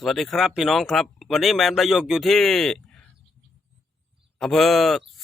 สวัสดีครับพี่น้องครับ วันนี้แมนประโยคอยู่ที่อำเภอ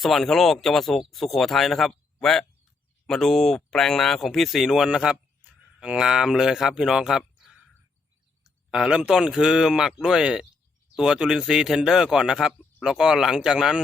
สวรรคโลกจังหวัดสุสุโขทัยนะครับ แวะมาดูแปลงนาของพี่สีนวลนะครับ งามเลยครับพี่น้องครับ อ่าเริ่มต้นคือหมักด้วยตัวจุลินทรีย์เทนเดอร์ก่อนนะครับ แล้วก็หลังจากนั้น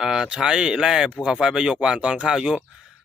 อ่าใช้แร่ภูเขาไฟประโยคหวานตอนข้าวอายุ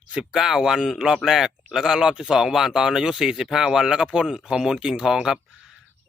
19วันรอบแรก แล้วก็รอบที่สองหวานตอนอายุ45วัน แล้วก็พ่นฮอร์โมนกิ่งทองครับ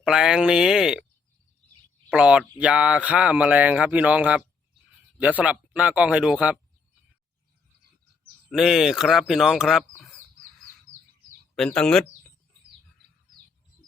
แปลงนี้ ปลอดยาฆ่าแมลงครับพี่น้องครับ เดี๋ยวสลับหน้ากล้องให้ดูครับ นี่ครับพี่น้องครับ เป็นตังงึด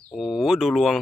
โอ้โหดูรวง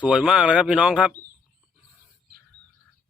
สวยมากเลยครับพี่น้องครับ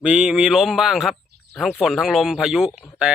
มีมีล้มบ้างครับ ทั้งฝนทั้งลมพายุ แต่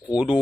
โหดู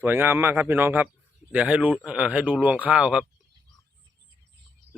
สวยงามมากครับพี่น้องครับ เดี๋ยวให้รู้ให้ดูรวงข้าวครับ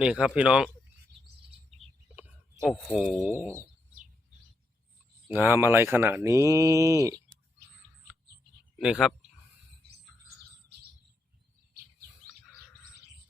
นี่ครับพี่น้อง โอ้โห งามอะไรขนาดนี้ นี่ครับ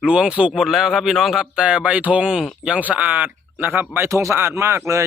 รวงสุกหมดแล้วครับพี่น้องครับ แต่ใบธงยังสะอาดนะครับ ใบธงสะอาดมากเลย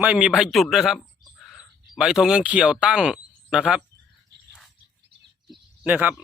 ไม่มีใบจุดด้วยครับ ใบธงยังเขียวตั้งนะครับเนี่ยครับ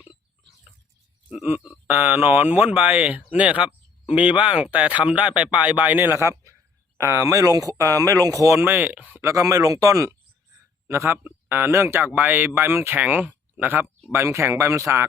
อ่าหนอนม้วนใบเนี่ยครับ มีบ้างแต่ทำได้ไปปลายใบนี่แหละครับอ่าไม่ลงอ่าไม่ลงโคนไม่แล้วก็ไม่ลงต้นนะครับอ่าเนื่องจากใบใบมันแข็งนะครับ ใบมันแข็งใบมันสาก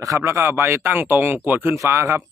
นะครับ แล้วก็ใบตั้งตรงกวดขึ้นฟ้าครับ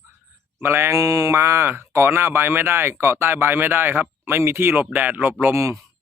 แมลงมาเกาะหน้าใบไม่ได้ เกาะใต้ใบไม่ได้ครับ ไม่มีที่หลบแดดหลบลม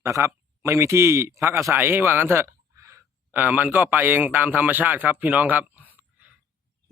นะครับ ไม่มีที่พักอาศัยให้ว่างั้นเถอะอ่ามันก็ไปเองตามธรรมชาติครับพี่น้องครับ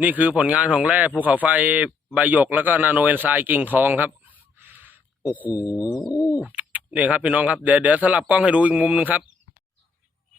นี่คือผลงานของแร่ภูเขาไฟใบหยกแล้วก็นาโนเอนไซม์กิ่งทองครับ โอ้โหนี่ครับพี่น้องครับเดี๋ยวเดี๋ยวสลับกล้องให้ดูอีกมุมหนึงครับ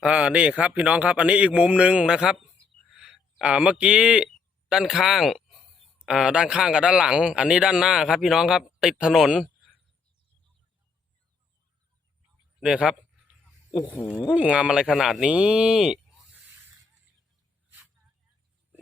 อ่านี่ครับพี่น้องครับ อันนี้อีกมุมหนึ่งนะครับ อ่าเมื่อกี้ด้านข้าง อ่าด้านข้างกับด้านหลัง อันนี้ด้านหน้าครับ พี่น้องครับ ติดถนนเนี่ยครับโอ้โหงามอะไรขนาดนี้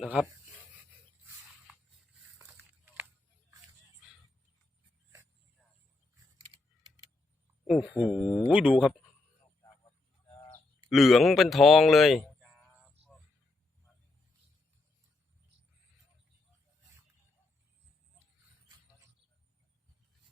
นะครับ โอ้โหดูครับ เหลืองเป็นทองเลย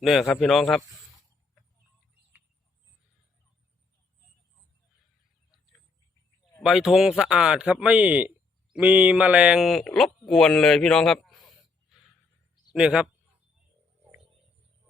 เนี่ยครับพี่น้องครับ ใบธงสะอาดครับไม่มีแมลงรบกวนเลยพี่น้องครับ เนี่ยครับ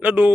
แล้วดู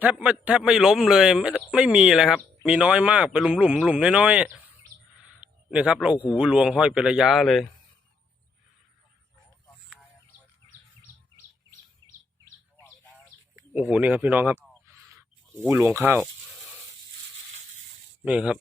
แทบไม่แทบไม่ล้มเลยไม่ไม่มีเลยครับ มีน้อยมากเป็นหลุมหลุมหลุมน้อยๆเนี่ยครับ เราหูรวงห้อยเป็นระยะเลย โอ้โหนี่ครับพี่น้องครับอู้รวงข้าวนี่ครับ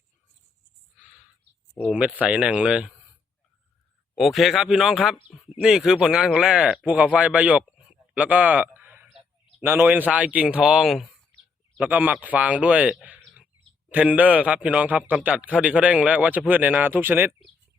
โอ้เม็ดใสแหน่งเลย โอเคครับพี่น้องครับ นี่คือผลงานของแร่ภูเขาไฟใบหยก แล้วก็ นาโนเอนไซม์กิ่งทอง แล้วก็หมักฟางด้วยเทนเดอร์ครับพี่น้องครับกำจัดข้าวดีข้าวเด้งและวัชพืชในนาทุกชนิด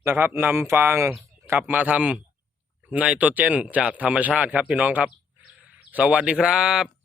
นะครับนำฟางกลับมาทำไนโตรเจนจากธรรมชาติครับพี่น้องครับ สวัสดีครับ